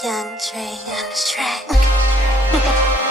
Young Dre on the track.